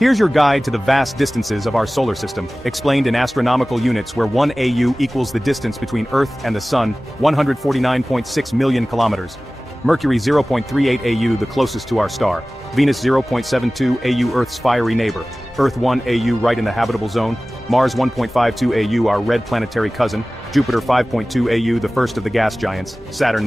Here's your guide to the vast distances of our solar system, explained in astronomical units where 1 AU equals the distance between Earth and the Sun, 149.6 million kilometers. Mercury 0.38 AU the closest to our star, Venus 0.72 AU Earth's fiery neighbor, Earth 1 AU right in the habitable zone, Mars 1.52 AU our red planetary cousin, Jupiter 5.2 AU the first of the gas giants, Saturn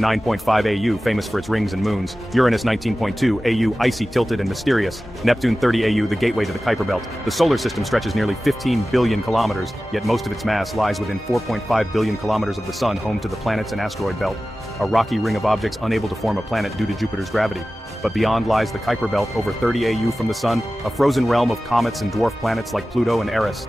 9.5 AU famous for its rings and moons, Uranus 19.2 AU icy tilted and mysterious, Neptune 30 AU the gateway to the Kuiper belt. The solar system stretches nearly 15 billion kilometers, yet most of its mass lies within 4.5 billion kilometers of the sun home to the planets and asteroid belt, a rocky ring of objects unable to form a planet due to Jupiter's gravity. But beyond lies the Kuiper belt over 30 AU from the sun, a frozen realm of comets and dwarf planets like Pluto and Eris.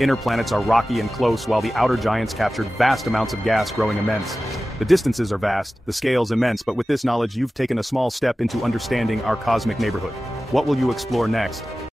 Inner planets are rocky and close while the outer giants captured vast amounts of gas growing immense. The distances are vast, the scales immense but with this knowledge you've taken a small step into understanding our cosmic neighborhood. What will you explore next?